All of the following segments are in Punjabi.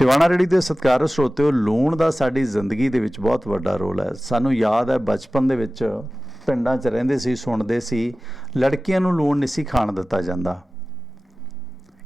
ਟਿਵਾਣਾ ਰੇੜੀ ਦੇ ਸਤਿਕਾਰ ਸਰੋਤਿਓ, ਲੂਣ ਦਾ ਸਾਡੀ ਜ਼ਿੰਦਗੀ ਦੇ ਵਿੱਚ ਬਹੁਤ ਵੱਡਾ ਰੋਲ ਹੈ। ਸਾਨੂੰ ਯਾਦ ਹੈ, ਬਚਪਨ ਦੇ ਵਿੱਚ ਪਿੰਡਾਂ 'ਚ ਰਹਿੰਦੇ ਸੀ, ਸੁਣਦੇ ਸੀ, ਲੜਕੀਆਂ ਨੂੰ ਲੂਣ ਨਹੀਂ ਸੀ ਖਾਣ ਦਿੱਤਾ ਜਾਂਦਾ।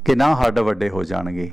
ਕਿ ਨਾ ਹੱਡ ਵੱਡੇ ਹੋ ਜਾਣਗੇ।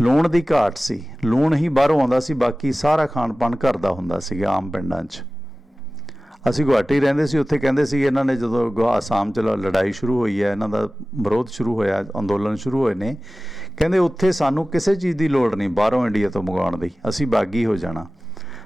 ਲੂਣ ਦੀ ਘਾਟ ਸੀ। ਲੂਣ ਹੀ ਬਾਹਰੋਂ ਆਉਂਦਾ ਸੀ, ਬਾਕੀ ਸਾਰਾ ਖਾਣ ਪਾਣ ਘਰ ਦਾ ਹੁੰਦਾ ਸੀਗਾ ਆਮ ਪਿੰਡਾਂ 'ਚ। ਅਸੀਂ ਗੁਹਾਟੀ ਰਹਿੰਦੇ ਸੀ, ਉੱਥੇ ਕਹਿੰਦੇ ਸੀ ਇਹਨਾਂ ਨੇ ਜਦੋਂ ਗੁਹਾ- ਆਸਾਮ ਚ ਲੜਾਈ ਸ਼ੁਰੂ ਹੋਈ ਹੈ, ਇਹਨਾਂ ਦਾ ਵਿਰੋਧ ਸ਼ੁਰੂ ਹੋਇਆ, ਅੰਦੋਲਨ ਸ਼ੁਰੂ ਹੋਏ ਨੇ, ਕਹਿੰਦੇ ਉੱਥੇ ਸਾਨੂੰ ਕਿਸੇ ਚੀਜ਼ ਦੀ ਲੋੜ ਨਹੀਂ, ਬਾਹਰੋਂ ਇੰਡੀਆ ਤੋਂ ਮੰਗਵਾਉਣ ਦੀ, ਅਸੀਂ ਬਾਗੀ ਹੋ ਜਾਣਾ।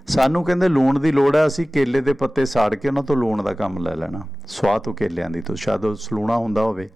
ਸਾਨੂੰ ਕਹਿੰਦੇ ਲੂਣ ਦੀ ਲੋੜ ਹੈ, ਅਸੀਂ ਕੇਲੇ ਦੇ ਪੱਤੇ ਸਾੜ ਕੇ ਉਹਨਾਂ ਤੋਂ ਲੂਣ ਦਾ ਕੰਮ ਲੈ ਲੈਣਾ ਸਵਾਹ ਤੋਂ ਕੇਲਿਆਂ ਦੀ ਤੋਂ, ਸ਼ਾਇਦ ਉਹ ਸਲੂਣਾ ਹੁੰਦਾ ਹੋਵੇ।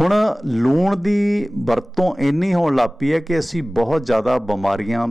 ਹੁਣ ਲੂਣ ਦੀ ਵਰਤੋਂ ਇੰਨੀ ਹੋਣ ਲੱਪੀ ਹੈ ਕਿ ਅਸੀਂ ਬਹੁਤ ਜ਼ਿਆਦਾ ਬਿਮਾਰੀਆਂ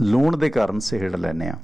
ਲੂਣ ਦੇ ਕਾਰਨ ਸਿਹੜ ਲੈਂਦੇ ਆ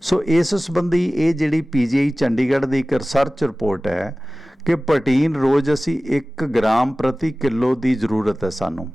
ਸੋ ਇਸ ਸੰਬੰਧੀ ਇਹ ਜਿਹੜੀ ਪੀਜੀਆਈ ਚੰਡੀਗੜ੍ਹ ਦੀ ਇੱਕ ਰਿਸਰਚ ਰਿਪੋਰਟ ਹੈ ਕਿ ਪ੍ਰੋਟੀਨ ਰੋਜ਼ ਅਸੀਂ 1 ਗ੍ਰਾਮ ਪ੍ਰਤੀ ਕਿਲੋ ਦੀ ਜ਼ਰੂਰਤ ਹੈ ਸਾਨੂੰ।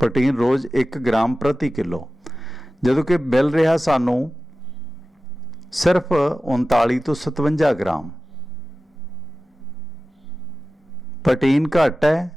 ਪ੍ਰੋਟੀਨ ਰੋਜ਼ 1 ਗ੍ਰਾਮ ਪ੍ਰਤੀ ਕਿਲੋ। ਜਦੋਂ ਕਿ ਮਿਲ ਰਿਹਾ ਸਾਨੂੰ ਸਿਰਫ 39 ਤੋਂ 57 ਗ੍ਰਾਮ। ਪ੍ਰੋਟੀਨ ਘੱਟ ਹੈ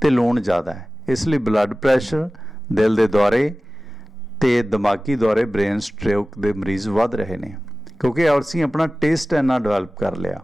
ਤੇ ਲੂਣ ਜ਼ਿਆਦਾ ਹੈ। ਇਸ ਲਈ ਬਲੱਡ ਪ੍ਰੈਸ਼ਰ ਦਿਲ ਦੇ ਦੌਰੇ ਤੇ ਦਿਮਾਗੀ ਦੌਰੇ ਬ੍ਰੇਨ ਸਟ੍ਰੋਕ ਦੇ ਮਰੀਜ਼ ਵੱਧ ਰਹੇ ਨੇ, ਕਿਉਂਕਿ ਅਸੀਂ ਆਪਣਾ ਟੇਸਟ ਇੰਨਾ ਡਿਵੈਲਪ ਕਰ ਲਿਆ।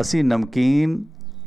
ਅਸੀਂ ਨਮਕੀਨ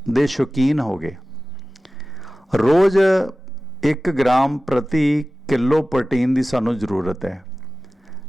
ਦੇ ਸ਼ੌਕੀਨ ਹੋ ਗਏ। ਰੋਜ਼ 1 ਗ੍ਰਾਮ ਪ੍ਰਤੀ ਕਿਲੋ ਪ੍ਰੋਟੀਨ ਦੀ ਸਾਨੂੰ ਜ਼ਰੂਰਤ ਹੈ।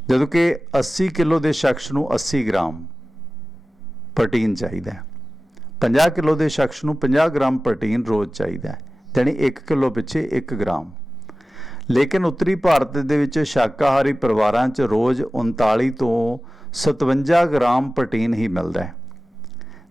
ਜਦੋਂ ਕਿ 80 ਕਿਲੋ ਦੇ ਸ਼ਖਸ ਨੂੰ 80 ਗ੍ਰਾਮ ਪ੍ਰੋਟੀਨ ਚਾਹੀਦਾ ਹੈ। 50 ਕਿਲੋ ਦੇ ਸ਼ਖਸ ਨੂੰ 50 ਗ੍ਰਾਮ ਪ੍ਰੋਟੀਨ ਰੋਜ਼ ਚਾਹੀਦਾ ਹੈ ਯਾਨੀ 1 ਕਿਲੋ ਪਿੱਛੇ 1 ਗ੍ਰਾਮ। ਲੇਕਿਨ ਉੱਤਰੀ ਭਾਰਤ ਦੇ ਵਿੱਚ ਸ਼ਾਕਾਹਾਰੀ ਪਰਿਵਾਰਾਂ 'ਚ ਰੋਜ਼ 39 ਤੋਂ 57 ਗ੍ਰਾਮ ਪ੍ਰੋਟੀਨ ਹੀ ਮਿਲਦਾ ਹੈ,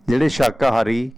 ਜਿਹੜੇ ਸ਼ਾਕਾਹਾਰੀ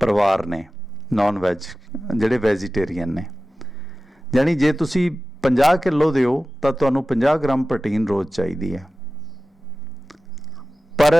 ਪਰਿਵਾਰ ਨੇ ਨਾਨ ਵੈਜ ਜਿਹੜੇ ਵੈਜੀਟੇਰੀਅਨ ਨੇ। ਯਾਨੀ ਜੇ ਤੁਸੀਂ 50 ਕਿਲੋ ਦਿਓ, ਤਾਂ ਤੁਹਾਨੂੰ 50 ਗ੍ਰਾਮ ਪ੍ਰੋਟੀਨ ਰੋਜ਼ ਚਾਹੀਦੀ ਹੈ। ਪਰ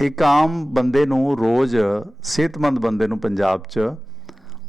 ਇੱਕ ਆਮ ਬੰਦੇ ਨੂੰ ਰੋਜ਼ ਸਿਹਤਮੰਦ ਬੰਦੇ ਨੂੰ ਪੰਜਾਬ 'ਚ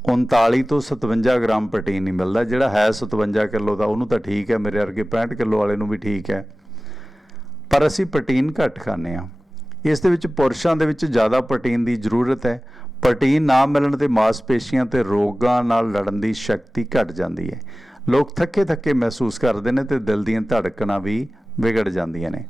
39 ਤੋਂ 57 ਗ੍ਰਾਮ ਪ੍ਰੋਟੀਨ ਨਹੀਂ ਮਿਲਦਾ। ਜਿਹੜਾ ਹੈ 57 ਕਿਲੋ ਦਾ, ਉਹਨੂੰ ਤਾਂ ਠੀਕ ਹੈ, ਮੇਰੇ ਵਰਗੇ 65 ਕਿਲੋ ਵਾਲੇ ਨੂੰ ਵੀ ਠੀਕ ਹੈ। ਪਰ ਅਸੀਂ ਪ੍ਰੋਟੀਨ ਘੱਟ ਖਾਂਦੇ ਆ ਇਸ ਦੇ ਵਿੱਚ ਪੁਰਸ਼ਾਂ ਦੇ ਵਿੱਚ ਜ਼ਿਆਦਾ ਪ੍ਰੋਟੀਨ ਦੀ ਜ਼ਰੂਰਤ ਹੈ। ਪ੍ਰੋਟੀਨ ਨਾ ਮਿਲਣ ਤੇ ਮਾਸਪੇਸ਼ੀਆਂ ਤੇ ਰੋਗਾਂ ਨਾਲ ਲੜਨ ਦੀ ਸ਼ਕਤੀ ਘਟ ਜਾਂਦੀ ਹੈ। ਲੋਕ ਥੱਕੇ ਥੱਕੇ ਮਹਿਸੂਸ ਕਰਦੇ ਨੇ ਤੇ ਦਿਲ ਦੀਆਂ ਧੜਕਣਾਂ ਵੀ ਵਿਗੜ ਜਾਂਦੀਆਂ ਨੇ।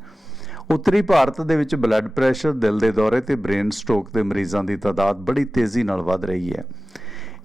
ਉੱਤਰੀ ਭਾਰਤ ਦੇ ਵਿੱਚ ਬਲੱਡ ਪ੍ਰੈਸ਼ਰ ਦਿਲ ਦੇ ਦੌਰੇ ਤੇ ਬ੍ਰੇਨ ਸਟ੍ਰੋਕ ਦੇ ਮਰੀਜ਼ਾਂ ਦੀ ਤਾਦਾਦ ਬੜੀ ਤੇਜ਼ੀ ਨਾਲ ਵੱਧ ਰਹੀ ਹੈ।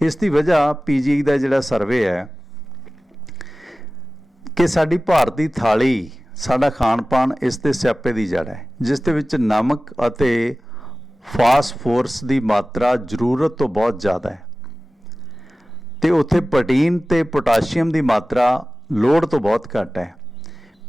ਇਸ ਦੀ ਵਜ੍ਹਾ ਪੀਜੀ ਦਾ ਜਿਹੜਾ ਸਰਵੇ ਹੈ ਕਿ ਸਾਡੀ ਭਾਰਤੀ ਥਾਲੀ, ਸਾਡਾ ਖਾਣ ਪਾਣ ਇਸ ਦੇ ਸਿਆਪੇ ਦੀ ਜੜ ਹੈ, ਜਿਸ ਦੇ ਵਿੱਚ ਨਮਕ ਅਤੇ ਫਾਸਫੋਰਸ ਦੀ ਮਾਤਰਾ ਜ਼ਰੂਰਤ ਤੋਂ ਬਹੁਤ ਜ਼ਿਆਦਾ ਹੈ। ਤੇ ਉੱਥੇ ਪ੍ਰੋਟੀਨ ਤੇ ਪੋਟਾਸ਼ੀਅਮ ਦੀ ਮਾਤਰਾ ਲੋੜ ਤੋਂ ਬਹੁਤ ਘੱਟ ਹੈ।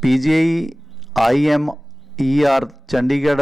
ਪੀਜੀਆਈ ਆਈਐਮਈਆਰ ਚੰਡੀਗੜ੍ਹ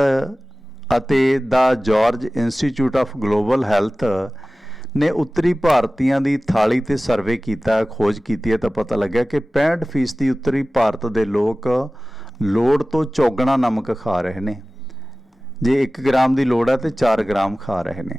ਅਤੇ ਦਾ George Institute of Global Health ਨੇ ਉੱਤਰੀ ਭਾਰਤੀਆਂ ਦੀ ਥਾਲੀ ਤੇ ਸਰਵੇ ਕੀਤਾ, ਖੋਜ ਕੀਤੀ ਹੈ ਤਾਂ ਪਤਾ ਲੱਗਿਆ ਕਿ 65% ਦੀ ਉੱਤਰੀ ਭਾਰਤ ਦੇ ਲੋਕ ਲੋੜ ਤੋਂ ਚੌਗਣਾ ਨਮਕ ਖਾ ਰਹੇ ਨੇ। ਜੇ 1 ਗ੍ਰਾਮ ਦੀ ਲੋੜ ਹੈ ਤੇ 4 ਗ੍ਰਾਮ ਖਾ ਰਹੇ ਨੇ।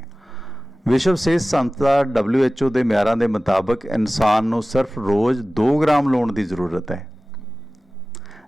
ਵਿਸ਼ਵ ਸਿਹਤ ਸੰਸਥਾ WHO ਦੇ ਮਿਆਰਾਂ ਦੇ ਮੁਤਾਬਕ ਇਨਸਾਨ ਨੂੰ ਸਿਰਫ ਰੋਜ਼ 2 ਗ੍ਰਾਮ ਲੂਣ ਦੀ ਜ਼ਰੂਰਤ ਹੈ।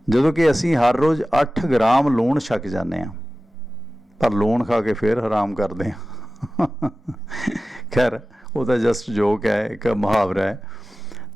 ਜਦੋਂ ਕਿ ਅਸੀਂ ਹਰ ਰੋਜ਼ 8 ਗ੍ਰਾਮ ਲੂਣ ਛਕ ਜਾਂਦੇ ਹਾਂ। ਪਰ ਲੂਣ ਖਾ ਕੇ ਫਿਰ ਹਰਾਮ ਕਰਦੇ ਹਾਂ। ਖੈਰ ਉਹ ਤਾਂ ਜਸਟ ਜੋਕ ਹੈ ਇੱਕ ਮੁਹਾਵਰਾ ਹੈ।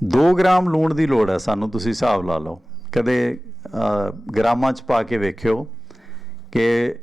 2 ਗ੍ਰਾਮ ਲੂਣ ਦੀ ਲੋੜ ਹੈ ਸਾਨੂੰ ਤੁਸੀਂ ਹਿਸਾਬ ਲਾ ਲਓ। ਕਦੇ ਅਹ, ਗ੍ਰਾਮਾਂ 'ਚ ਪਾ ਕੇ ਵੇਖਿਓ ਕਿ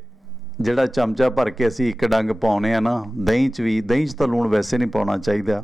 ਜਿਹੜਾ ਚਮਚਾ ਭਰ ਕੇ ਅਸੀਂ ਇੱਕ ਡੰਗ ਪਾਉਨੇ ਆ ਨਾ ਦਹੀਂ 'ਚ ਵੀ ਦਹੀਂ 'ਚ ਤਾਂ ਲੂਣ ਵੈਸੇ ਨਹੀਂ ਪਾਉਣਾ ਚਾਹੀਦਾ।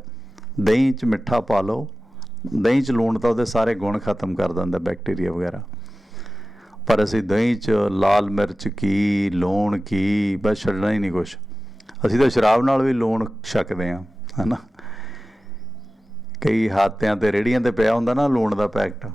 ਦਹੀਂ 'ਚ ਮਿੱਠਾ ਪਾ ਲਓ। ਦਹੀਂ 'ਚ ਲੂਣ ਤਾਂ ਉਹਦੇ ਸਾਰੇ ਗੁਣ ਖਤਮ ਕਰ ਦਿੰਦਾ ਬੈਕਟੀਰੀਆ ਵਗੈਰਾ। ਪਰ ਅਸੀਂ ਦਹੀਂ 'ਚ ਲਾਲ ਮਿਰਚ ਕੀ ਲੂਣ ਕੀ ਬਸ ਛੱਡਣਾ ਹੀ ਨਹੀਂ ਕੁਛ। ਅਸੀਂ ਤਾਂ ਸ਼ਰਾਬ ਨਾਲ ਵੀ ਲੂਣ ਛਕਦੇ ਆ ਹਨਾ? ਕਈ ਹਾਤਿਆਂ ਤੇ ਰੇੜੀਆਂ ਤੇ ਪਿਆ ਹੁੰਦਾ ਨਾ ਲੂਣ ਦਾ ਪੈਕਟ।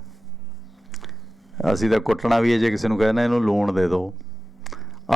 ਅਸੀਂ ਤਾਂ ਕੁੱਟਣਾ ਵੀ ਹੈ, ਜੇ ਕਿਸੇ ਨੂੰ ਕਹਿੰਦਾ ਇਹਨੂੰ ਲੂਣ ਦੇ ਦਿਓ।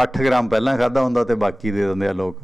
8 ਗ੍ਰਾਮ ਪਹਿਲਾਂ ਖਾਦਾ ਹੁੰਦਾ ਤੇ ਬਾਕੀ ਦੇ ਦਿੰਦੇ ਆ ਲੋਕ।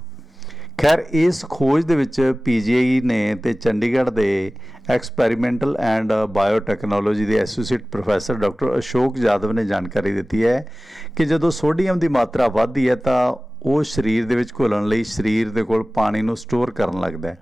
ਖੈਰ, ਇਸ ਖੋਜ ਦੇ ਵਿੱਚ ਪੀਜੀਆਈ ਨੇ ਤੇ ਚੰਡੀਗੜ੍ਹ ਦੇ ਐਕਸਪੈਰੀਮੈਂਟਲ ਐਂਡ ਬਾਇਓਟੈਕਨੋਲੋਜੀ ਦੇ associate professor doctor Ashok Jadhav ਨੇ ਜਾਣਕਾਰੀ ਦਿੱਤੀ ਹੈ ਕਿ ਜਦੋਂ ਸੋਡੀਅਮ ਦੀ ਮਾਤਰਾ ਵੱਧਦੀ ਹੈ ਤਾਂ ਉਹ ਸਰੀਰ ਦੇ ਵਿੱਚ ਘੁਲਣ ਲਈ ਸਰੀਰ ਦੇ ਕੋਲ ਪਾਣੀ ਨੂੰ ਸਟੋਰ ਕਰਨ ਲੱਗਦਾ ਹੈ।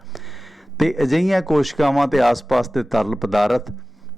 ਤੇ ਅਜਿਹੀਆਂ ਕੋਸ਼ਿਕਾਵਾਂ ਤੇ ਆਸ-ਪਾਸ ਦੇ ਤਰਲ ਪਦਾਰਥ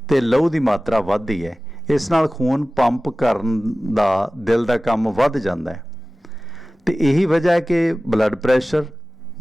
ਤੇ ਲਹੂ ਦੀ ਮਾਤਰਾ ਵੱਧਦੀ ਹੈ। ਇਸ ਨਾਲ ਖੂਨ ਪੰਪ ਕਰਨ ਦਾ ਦਿਲ ਦਾ ਕੰਮ ਵੱਧ ਜਾਂਦਾ ਹੈ। ਤੇ ਇਹੀ ਵਜ੍ਹਾ ਹੈ ਕਿ ਬਲੱਡ ਪ੍ਰੈਸ਼ਰ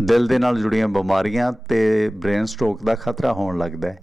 ਦਿਲ ਦੇ ਨਾਲ ਜੁੜੀਆਂ ਬਿਮਾਰੀਆਂ ਤੇ ਬ੍ਰੇਨ ਸਟ੍ਰੋਕ ਦਾ ਖਤਰਾ ਹੋਣ ਲੱਗਦਾ ਹੈ।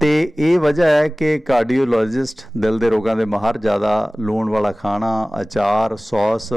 ਤੇ ਇਹ ਵਜ੍ਹਾ ਹੈ ਕਿ ਕਾਰਡੀਓਲੋਜਿਸਟ ਦਿਲ ਦੇ ਰੋਗਾਂ ਦੇ ਮਾਹਰ ਜ਼ਿਆਦਾ ਲੂਣ ਵਾਲਾ ਖਾਣਾ, ਅਚਾਰ, ਸੌਸ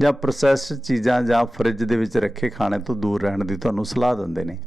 ਜਾਂ ਪ੍ਰੋਸੈਸਡ ਚੀਜ਼ਾਂ ਜਾਂ ਫ੍ਰਿਜ ਦੇ ਵਿੱਚ ਰੱਖੇ ਖਾਣੇ ਤੋਂ ਦੂਰ ਰਹਿਣ ਦੀ ਤੁਹਾਨੂੰ ਸਲਾਹ ਦਿੰਦੇ ਨੇ।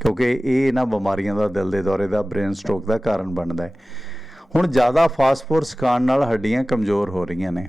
ਕਿਉਂਕਿ ਇਹ ਇਹਨਾਂ ਬਿਮਾਰੀਆਂ ਦਾ ਦਿਲ ਦੇ ਦੌਰੇ ਦਾ ਬ੍ਰੇਨ ਸਟ੍ਰੋਕ ਦਾ ਕਾਰਨ ਬਣਦਾ ਹੈ। ਹੁਣ ਜ਼ਿਆਦਾ ਫਾਸਟ ਫਾਸਫੋਰਸ ਖਾਣ ਨਾਲ ਹੱਡੀਆਂ ਕਮਜ਼ੋਰ ਹੋ ਰਹੀਆਂ ਨੇ।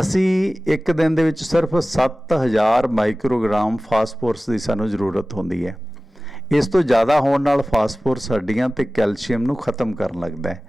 ਅਸੀਂ ਇੱਕ ਦਿਨ ਦੇ ਵਿੱਚ ਸਿਰਫ 7000 ਮਾਈਕਰੋਗ੍ਰਾਮ ਫਾਸਫੋਰਸ ਦੀ ਸਾਨੂੰ ਜ਼ਰੂਰਤ ਹੁੰਦੀ ਹੈ। ਇਸ ਤੋਂ ਜ਼ਿਆਦਾ ਹੋਣ ਨਾਲ ਫਾਸਫੋਰਸ ਹੱਡੀਆਂ ਤੇ ਕੈਲਸ਼ੀਅਮ ਨੂੰ ਖਤਮ ਕਰਨ ਲੱਗਦਾ ਹੈ।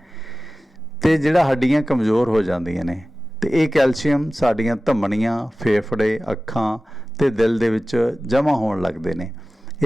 ਤੇ ਜਿਹੜਾ ਹੱਡੀਆਂ ਕਮਜ਼ੋਰ ਹੋ ਜਾਂਦੀਆਂ ਨੇ, ਤੇ ਇਹ ਕੈਲਸ਼ੀਅਮ ਸਾਡੀਆਂ ਧਮਣੀਆਂ, ਫੇਫੜੇ, ਅੱਖਾਂ ਤੇ ਦਿਲ ਦੇ ਵਿੱਚ ਜਮ੍ਹਾਂ ਹੋਣ ਲੱਗਦੇ ਨੇ।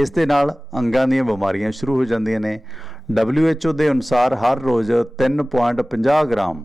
ਇਸ ਦੇ ਨਾਲ ਅੰਗਾਂ ਦੀਆਂ ਬਿਮਾਰੀਆਂ ਸ਼ੁਰੂ ਹੋ ਜਾਂਦੀਆਂ ਨੇ। WHO ਦੇ ਅਨੁਸਾਰ ਹਰ ਰੋਜ਼ 3.50 ਗ੍ਰਾਮ,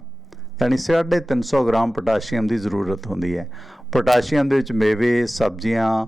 ਯਾਨੀ 350 ਗ੍ਰਾਮ ਪੋਟਾਸ਼ੀਅਮ ਦੀ ਜ਼ਰੂਰਤ ਹੁੰਦੀ ਹੈ। ਪੋਟਾਸ਼ੀਅਮ ਦੇ ਵਿੱਚ ਮੇਵੇ, ਸਬਜ਼ੀਆਂ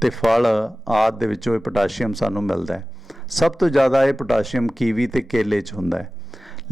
ਤੇ ਫਲ ਆਦਿ ਦੇ ਵਿੱਚੋਂ ਇਹ ਪੋਟਾਸ਼ੀਅਮ ਸਾਨੂੰ ਮਿਲਦਾ ਹੈ। ਸਭ ਤੋਂ ਜ਼ਿਆਦਾ ਇਹ ਪੋਟਾਸ਼ੀਅਮ ਕੀਵੀ ਤੇ ਕੇਲੇ 'ਚ ਹੁੰਦਾ ਹੈ।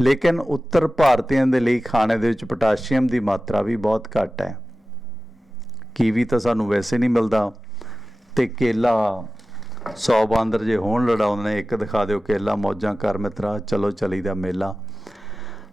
ਲੇਕਿਨ ਉੱਤਰ ਭਾਰਤੀਆਂ ਦੇ ਲਈ ਖਾਣੇ ਦੇ ਵਿੱਚ ਪੋਟਾਸ਼ੀਅਮ ਦੀ ਮਾਤਰਾ ਵੀ ਬਹੁਤ ਘੱਟ ਹੈ। ਕੀਵੀ ਤਾਂ ਸਾਨੂੰ ਵੈਸੇ ਨਹੀਂ ਮਿਲਦਾ। ਤੇ ਕੇਲਾ 100 ਬਾਂਦਰ ਜੇ ਹੋਣ ਲੜਾਉਂਦੇ ਇੱਕ ਦਿਖਾ ਦਿਓ ਕੇਲਾ, ਮੌਜਾਂ ਕਰ ਮਿੱਤਰਾ, ਚਲੋ ਚਲੀਦਾ ਮੇਲਾ।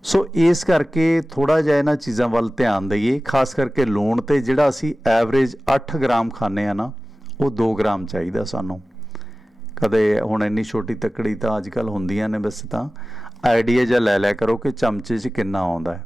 ਸੋ ਇਸ ਕਰਕੇ ਥੋੜਾ ਜਿਹਾ ਇਹਨਾਂ ਚੀਜ਼ਾਂ ਵੱਲ ਧਿਆਨ ਦਈਏ, ਖਾਸ ਕਰਕੇ ਲੂਣ ਤੇ ਜਿਹੜਾ ਅਸੀਂ ਐਵਰੇਜ 8 ਗ੍ਰਾਮ ਖਾਂਦੇ ਆ ਨਾ ਉਹ 2 ਗ੍ਰਾਮ ਚਾਹੀਦਾ ਸਾਨੂੰ। ਕਦੇ ਹੁਣ ਇੰਨੀ ਛੋਟੀ ਤੱਕੜੀ ਤਾਂ ਅੱਜ ਕੱਲ ਹੁੰਦੀਆਂ ਨੇ ਵੈਸੇ ਤਾਂ। ਆਈਡੀਆ ਜਿਹਾ ਲੈ ਲਿਆ ਕਰੋ ਕਿ ਚਮਚੇ 'ਚ ਕਿੰਨਾ ਆਉਂਦਾ ਹੈ।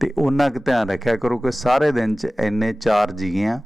ਤੇ ਉਹਨਾਂ ਕੁ ਧਿਆਨ ਰੱਖਿਆ ਕਰੋ ਕਿ ਸਾਰੇ ਦਿਨ 'ਚ ਇੰਨੇ ਚਾਰ ਜੀਏ ਆ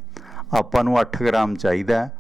ਆਪਾਂ ਨੂੰ 8 ਗ੍ਰਾਮ ਚਾਹੀਦਾ ਹੈ।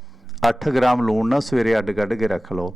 8 ਗ੍ਰਾਮ ਲੂਣ ਨਾ ਸਵੇਰੇ ਅੱਡ ਕੱਢ ਕੇ ਰੱਖ ਲਓ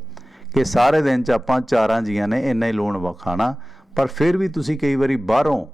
ਕਿ ਸਾਰੇ ਦਿਨ 'ਚ ਆਪਾਂ ਚਾਰਾਂ ਜੀਆਂ ਨੇ ਇੰਨਾ ਹੀ ਲੂਣ ਵਾ ਖਾਣਾ। ਪਰ ਫਿਰ ਵੀ ਤੁਸੀਂ ਕਈ ਵਾਰੀ ਬਾਹਰੋਂ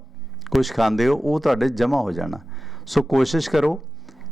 ਕੁਝ ਖਾਂਦੇ ਹੋ, ਉਹ ਤੁਹਾਡੇ ਜਮ੍ਹਾਂ ਹੋ ਜਾਣਾ। ਸੋ ਕੋਸ਼ਿਸ਼ ਕਰੋ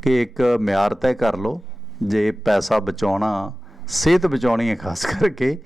ਕਿ ਇੱਕ ਮਿਆਰ ਤੈਅ ਕਰ ਲਓ। ਜੇ ਪੈਸਾ ਬਚਾਉਣਾ, ਸਿਹਤ ਬਚਾਉਣੀ ਹੈ ਖਾਸ ਕਰਕੇ,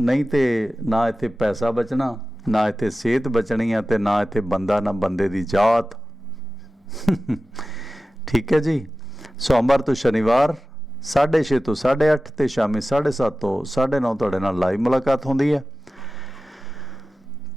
ਨਹੀਂ ਤੇ ਨਾ ਇੱਥੇ ਪੈਸਾ ਬਚਣਾ, ਨਾ ਇੱਥੇ ਸਿਹਤ ਬਚਣੀ ਆ ਤੇ ਨਾ ਇੱਥੇ ਬੰਦਾ ਨਾ ਬੰਦੇ ਦੀ ਜਾਤ। ਠੀਕ ਹੈ ਜੀ? ਸੋਮਵਾਰ ਤੋਂ ਸ਼ਨੀਵਾਰ 6:30 ਤੋਂ 8:30 ਤੇ ਸ਼ਾਮੀ 7:30 ਤੋਂ 9:30 ਤੁਹਾਡੇ ਨਾਲ ਲਾਈਵ ਮੁਲਾਕਾਤ ਹੁੰਦੀ ਹੈ।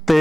ਤੇ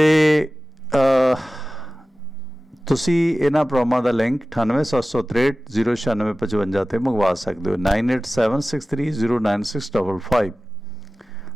ਤੁਸੀਂ ਇਹਨਾਂ ਪ੍ਰੋਗਰਾਮਾਂ ਦਾ ਲਿੰਕ 9876309655 ਤੇ ਮੰਗਵਾ ਸਕਦੇ ਹੋ 9876309655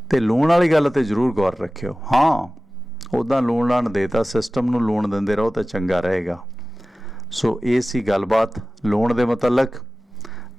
ਤੇ ਲੂਣ ਵਾਲੀ ਗੱਲ ਤੇ ਜ਼ਰੂਰ ਗੌਰ ਰੱਖਿਓ। ਹਾਂ ਉਦਾਂ ਲੂਣ ਲਾਣ ਦੇਤਾ ਸਿਸਟਮ ਨੂੰ ਲੂਣ ਦਿੰਦੇ ਰਹੋ ਤਾਂ ਚੰਗਾ ਰਹੇਗਾ। ਸੋ ਇਹ ਸੀ ਗੱਲਬਾਤ ਲੂਣ ਦੇ ਮੁਤਲਕ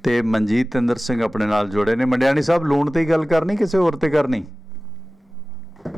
ਤੇ ਮਨਜੀਤ ਇੰਦਰ ਸਿੰਘ ਆਪਣੇ ਨਾਲ ਜੁੜੇ ਨੇ। ਮੰਡਿਆਣੀ ਸਾਹਿਬ, ਲੂਣ ਤੇ ਹੀ ਗੱਲ ਕਰਨੀ, ਕਿਸੇ ਹੋਰ ਤੇ ਕਰਨੀ ਅਹ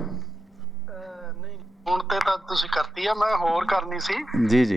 ਨਹੀਂ ਹੁਣ ਤੇ ਤਾਂ ਤੁਸੀਂ ਕਰਤੀ ਆ ਮੈਂ ਹੋਰ ਕਰਨੀ ਸੀ। ਜੀ ਜੀ।